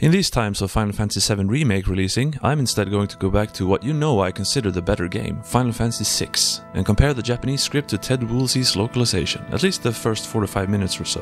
In these times of Final Fantasy VII Remake releasing, I'm instead going to go back to what you know I consider the better game, Final Fantasy VI, and compare the Japanese script to Ted Woolsey's localization, at least the first 45 minutes or so.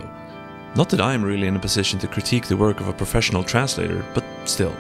Not that I'm really in a position to critique the work of a professional translator, but still.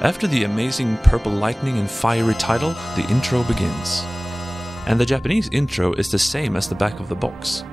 After the amazing purple lightning and fiery title, the intro begins. And the Japanese intro is the same as the back of the box.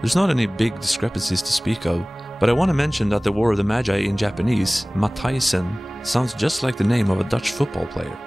There's not any big discrepancies to speak of, but I want to mention that the War of the Magi in Japanese, Mataisen, sounds just like the name of a Dutch football player.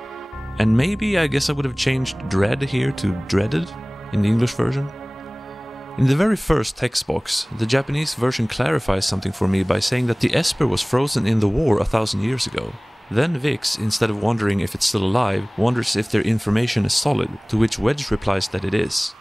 And maybe I guess I would have changed dread here to dreaded in the English version. In the very first text box, the Japanese version clarifies something for me by saying that the Esper was frozen in the war a thousand years ago. Then Vicks, instead of wondering if it's still alive, wonders if their information is solid, to which Wedge replies that it is.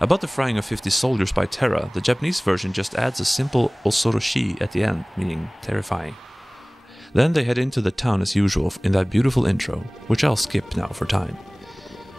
About the frying of 50 soldiers by Terra, the Japanese version just adds a simple osoroshi at the end, meaning terrifying. Then they head into the town as usual in that beautiful intro, which I'll skip now for time.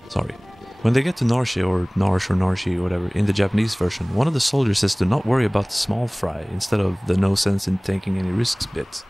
Sorry. When they get to Narshe or Narsh or Narshi or whatever in the Japanese version, one of the soldiers says to not worry about the small fry instead of the no sense in taking any risks bit.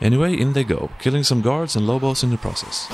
Anyway, in they go, killing some guards and Lobos in the process.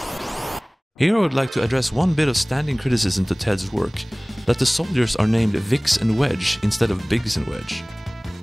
Here I would like to address one bit of standing criticism to Ted's work, that the soldiers are named Vicks and Wedge instead of Biggs and Wedge.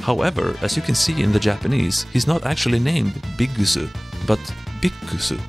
However, as you can see in the Japanese, he's not actually named Bigusu, but Bikusu.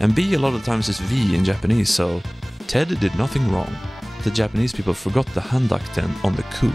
And B a lot of times is V in Japanese, so Ted did nothing wrong. The Japanese people forgot the handakuten on the ku.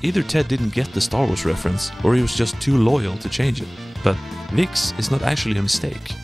Either Ted didn't get the Star Wars reference, or he was just too loyal to change it. But Vicks is not actually a mistake.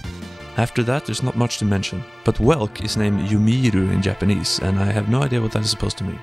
After that, there's not much to mention, but Welk is named Yumiru in Japanese, and I have no idea what that is supposed to mean.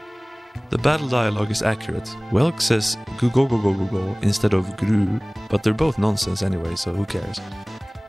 The battle dialogue is accurate. Welk says gugogogogogo instead of gru, but they're both nonsense anyway, so who cares.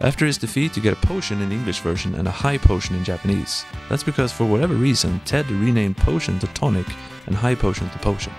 After his defeat, you get a potion in the English version and a high potion in Japanese. That's because for whatever reason, Ted renamed potion to tonic and high potion to potion.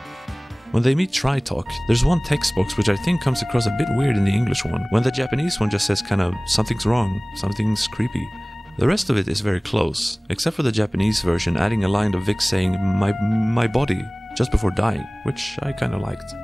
When they meet Tritoch, there's one text box which I think comes across a bit weird in the English one, when the Japanese one just says kind of, something's wrong, something's creepy. The rest of it is very close, except for the Japanese version adding a line of Vic saying, my, my body, just before dying, which I kinda liked.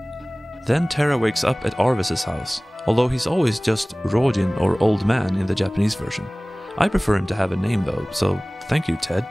Then Terra wakes up at Arvis's house, although he's always just Rojin or Old Man in the Japanese version. I prefer him to have a name though, so thank you Ted.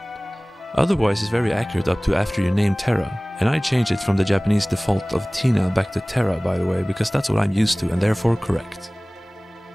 Otherwise it's very accurate up to after you name Terra, and I changed it from the Japanese default of Tina back to Terra by the way, because that's what I'm used to and therefore correct.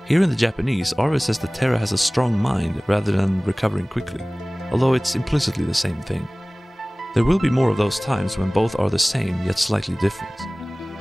Here in the Japanese, Arvis says that Terra has a strong mind rather than recovering quickly, although it's implicitly the same thing. There will be more of those times when both are the same yet slightly different.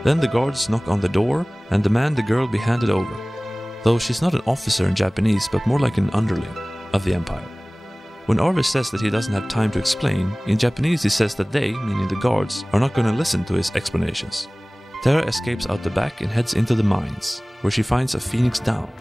Then the guards knock on the door and demand the girl be handed over, though she's not an officer in Japanese but more like an underling of the Empire. When Arvis says that he doesn't have time to explain, in Japanese he says that they, meaning the guards, are not going to listen to his explanations. Terra escapes out the back and heads into the mines, where she finds a Phoenix down.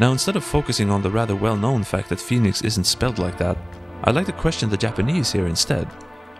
Now instead of focusing on the rather well-known fact that Phoenix isn't spelled like that, I'd like to question the Japanese here instead.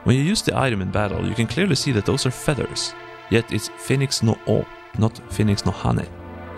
When you use the item in battle, you can clearly see that those are feathers, yet it's Phoenix no O, not Phoenix no Hane.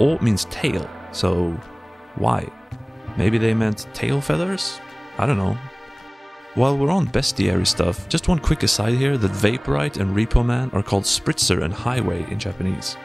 O means tail, so why? Maybe they meant tail feathers? I don't know. While we're on bestiary stuff, just one quick aside here that Vaporite and Repo Man are called Spritzer and Highway in Japanese.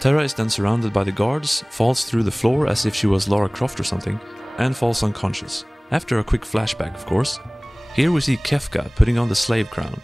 Terra is then surrounded by the guards, falls through the floor as if she was Lara Croft or something, and falls unconscious. After a quick flashback, of course. Here we see Kefka putting on the slave crown.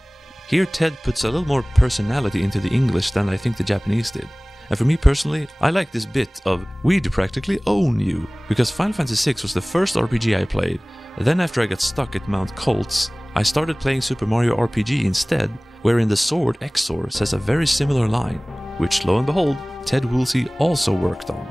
Here Ted puts a little more personality into the English than I think the Japanese did. And for me personally, I like this bit of we'd practically own you, because Final Fantasy VI was the first RPG I played. Then after I got stuck at Mount Kolts, I started playing Super Mario RPG instead, wherein the sword Exor says a very similar line, which lo and behold, Ted Woolsey also worked on.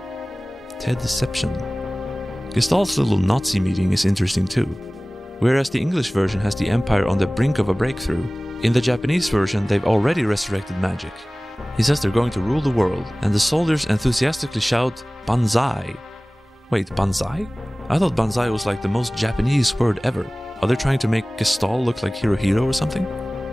Ted Deception. Gestahl's little Nazi meeting is interesting too. Whereas the English version has the Empire on the brink of a breakthrough, in the Japanese version they've already resurrected magic. He says they're going to rule the world, and the soldiers enthusiastically shout Banzai. Wait, Banzai? I thought Banzai was like the most Japanese word ever. Are they trying to make Gestahl look like Hirohito or something?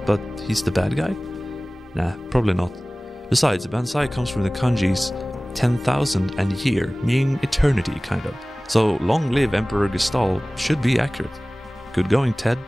But he's the bad guy? Nah, probably not. Besides, Banzai comes from the kanjis 10,000 and year, meaning eternity, kind of. So long live Emperor Gestahl should be accurate. Good going, Ted.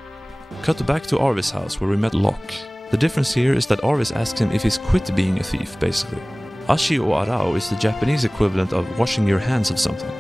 Cut back to Arvis' house where we met Locke. The difference here is that Arvis asks him if he's quit being a thief, basically. Ashi o arao is the Japanese equivalent of washing your hands of something.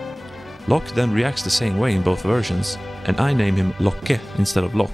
Locke then reacts the same way in both versions, and I name him Locke instead of Lock,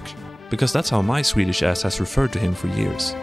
because that's how my Swedish ass has referred to him for years.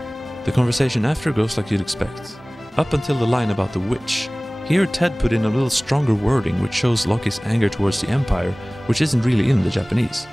The conversation after goes like you'd expect, up until the line about the witch. Here Ted put in a little stronger wording which shows Locke's anger towards the Empire, which isn't really in the Japanese.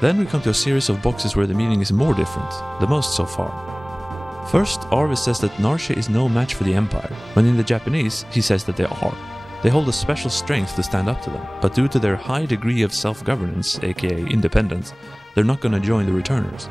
Then we come to a series of boxes where the meaning is more different, the most so far. First, Arvis says that Narshe is no match for the Empire, when in the Japanese he says that they are. They hold a special strength to stand up to them, but due to their high degree of self-governance, aka independence, they're not gonna join the returners.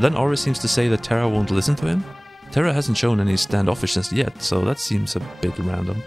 Then Arvis seems to say that Terra won't listen to him. Terra hasn't shown any standoffishness yet, so that seems a bit random.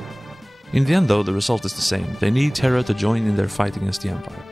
In the end though, the result is the same. They need Terra to join in their fight against the Empire.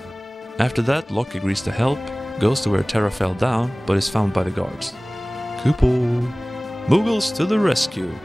After that, Locke agrees to help, goes to where Terra fell down, but is found by the guards. Kupo! Moogles to the rescue!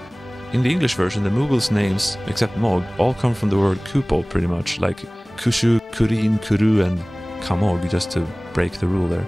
In the English version, the Moogles' names, except Mog, all come from the word Kupo pretty much, like Kushu, Kurin, Kuru, and Kamog, just to break the rule there.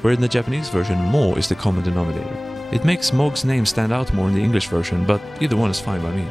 Where in the Japanese version, Mo is the common denominator. It makes Mog's name stand out more in the English version, but either one is fine by me.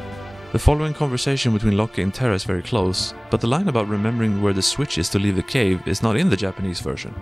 The following conversation between Locke and Terra is very close, but the line about remembering where the switch is to leave the cave is not in the Japanese version.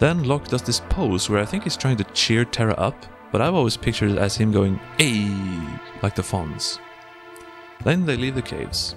Then Locke does this pose where I think he's trying to cheer Terra up, but I've always pictured it as him going, Ayy, like the Fonz. Then they leave the caves.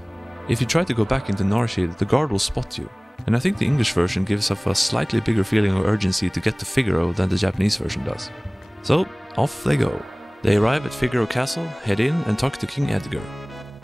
If you try to go back into Narshe, the guard will spot you, and I think the English version gives off a slightly bigger feeling of urgency to get to Figaro than the Japanese version does. So, off they go. They arrive at Figaro Castle, head in, and talk to King Edgar.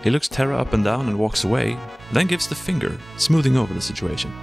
He looks Terra up and down and walks away, then gives the finger, smoothing over the situation.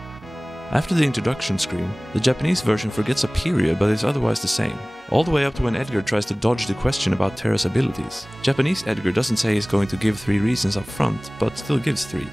After the introduction screen, the Japanese version forgets a period but is otherwise the same, all the way up to when Edgar tries to dodge the question about Terra's abilities. Japanese Edgar doesn't say he's going to give three reasons up front, but still gives three.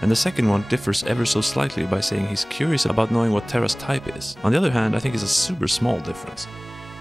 And the second one differs ever so slightly by saying he's curious about knowing what Terra's type is. On the other hand, I think it's a super small difference.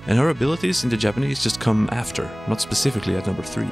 And her abilities in the Japanese just come after, not specifically at number 3.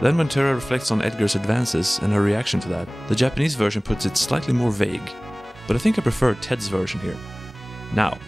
Then when Terra reflects on Edgar's advances and her reaction to that, the Japanese version puts it slightly more vague, but I think I prefer Ted's version here. Now,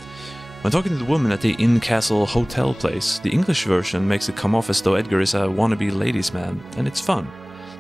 when talking to the woman at the Inn Castle hotel place, the English version makes it come off as though Edgar is a wannabe ladies' man, and it's fun.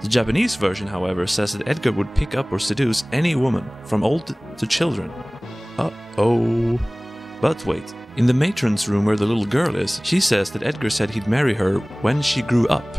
The Japanese version, however, says that Edgar would pick up or seduce any woman, from old to children. Uh oh. But wait, in the matron's room where the little girl is, she says that Edgar said he'd marry her when she grew up,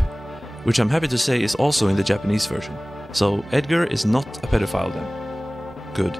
which I'm happy to say is also in the Japanese version. So Edgar is not a pedophile then. Good.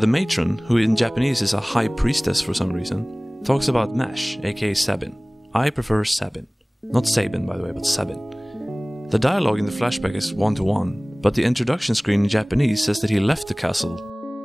The matron, who in Japanese is a high priestess for some reason, talks about Mash, aka Sabin. I prefer Sabin. Not Sabin, by the way, but Sabin. The dialogue in the flashback is one to one, but the introduction screen in Japanese says that he left the castle.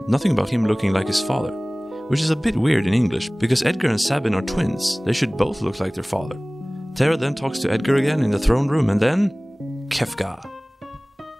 Nothing about him looking like his father. Which is a bit weird in English, because Edgar and Sabin are twins. They should both look like their father. Terra then talks to Edgar again in the throne room, and then. Kefka.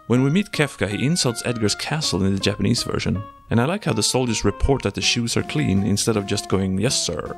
When we meet Kefka, he insults Edgar's castle in the Japanese version, and I like how the soldiers report that the shoes are clean instead of just going, yes sir.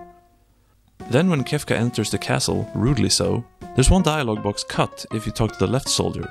Then when Kefka enters the castle, rudely so, there's one dialogue box cut if you talk to the left soldier.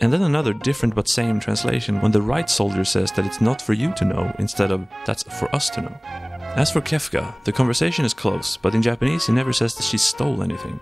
And then another different but same translation when the right soldier says that it's not for you to know instead of that's for us to know. As for Kefka, the conversation is close, but in Japanese he never says that she stole anything.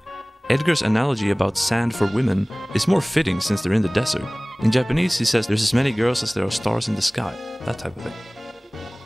Edgar's analogy about sand for women is more fitting since they're in the desert. In Japanese, he says there's as many girls as there are stars in the sky, that type of thing.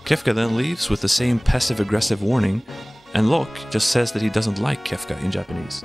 Kefka then leaves with the same passive aggressive warning, and Locke just says that he doesn't like Kefka in Japanese.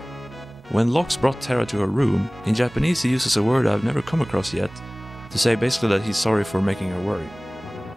When Locke's brought Terra to her room, in Japanese he uses a word I've never come across yet to say basically that he's sorry for making her worry.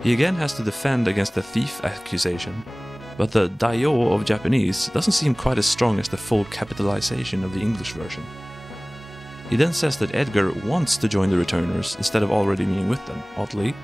He again has to defend against the thief accusation, but the daio of Japanese doesn't seem quite as strong as the full capitalization of the English version. He then says that Edgar wants to join the returners instead of already being with them, oddly.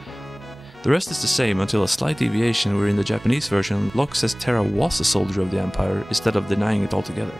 The rest is the same until a slight deviation where in the Japanese version Locke says Terra was a soldier of the Empire instead of denying it altogether.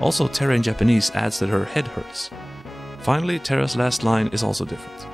Also, Terra in Japanese adds that her head hurts. Finally, Terra's last line is also different.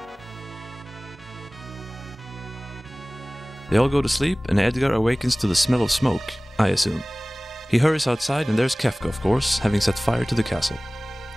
They all go to sleep, and Edgar awakens to the smell of smoke, I assume. He hurries outside, and there's Kefka, of course, having set fire to the castle.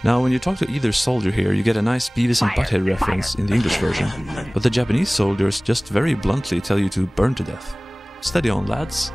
Now, when you talk to either soldier here, you get a nice Beavis and Butthead reference in the English version, but the Japanese soldiers just very bluntly tell you to burn to death. Steady on, lads.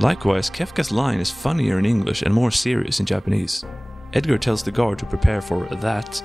Likewise, Kefka's line is funnier in English and more serious in Japanese. Edgar tells the guard to prepare for that.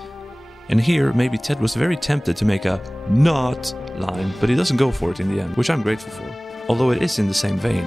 And here, maybe Ted was very tempted to make a not line, but he doesn't go for it in the end, which I'm grateful for, although it is in the same vein.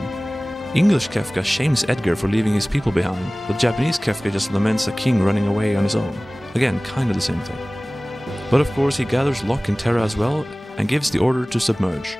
English Kefka shames Edgar for leaving his people behind, but Japanese Kefka just laments a king running away on his own. Again, kind of the same thing. But of course, he gathers Locke and Terra as well and gives the order to submerge.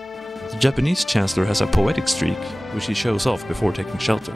The Japanese Chancellor has a poetic streak, which he shows off before taking shelter.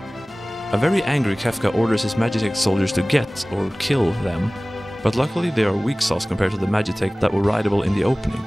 A very angry Kefka orders his Magitech soldiers to get, or kill, them, but luckily they are weak sauce compared to the Magitech that were rideable in the opening.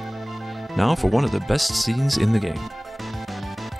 Now for one of the best scenes in the game.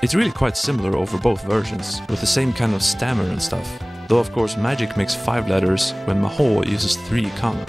It's really quite similar over both versions, with the same kind of stammer and stuff, though of course magic makes 5 letters when Maho uses 3 kana.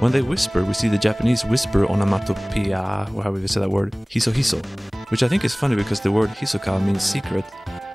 When they whisper, we see the Japanese whisper onomatopoeia, or however you say that word, hiso hiso, which I think is funny because the word hisoka means secret,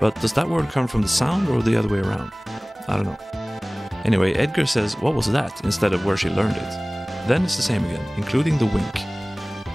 but does that word come from the sound or the other way around? I don't know. Anyway, Edgar says, What was that? instead of where she learned it. Then it's the same again, including the wink.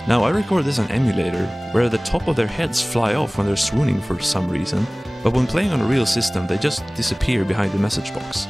Now, I record this on emulator, where the top of their heads fly off when they're swooning for some reason, but when playing on a real system, they just disappear behind the message box.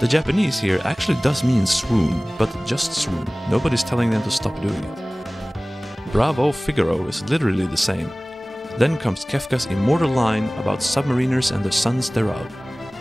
The Japanese here actually does mean swoon, but just swoon. Nobody's telling them to stop doing it. Bravo Figaro is literally the same, then comes Kefka's immortal line about submariners and the sons thereof.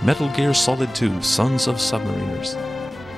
Metal Gear Solid 2 Sons of Submariners.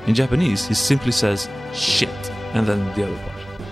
In Japanese, he simply says shit, and then the other part.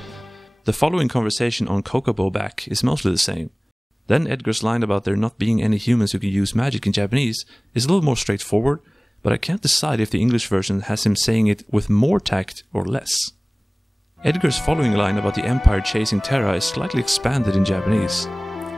The following conversation on Chocobo back is mostly the same. Then Edgar's line about there not being any humans who can use magic in Japanese is a little more straightforward, but I can't decide if the English version has him saying it with more tact or less. Edgar's following line about the Empire chasing Terra is slightly expanded in Japanese.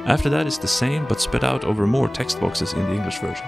After that, it's the same but spread out over more text boxes in the English version.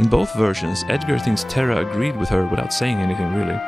In both versions, Edgar thinks Terra agreed with her without saying anything really.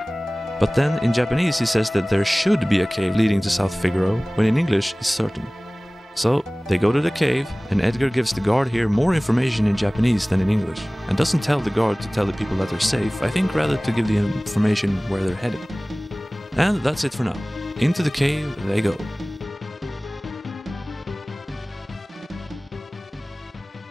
But then in Japanese he says that there should be a cave leading to South Figaro, when in English he's certain. So they go to the cave, and Edgar gives the guard here more information in Japanese than in English, and doesn't tell the guard to tell the people that they're safe, I think rather to give the information where they're headed. And that's it for now. Into the cave they go.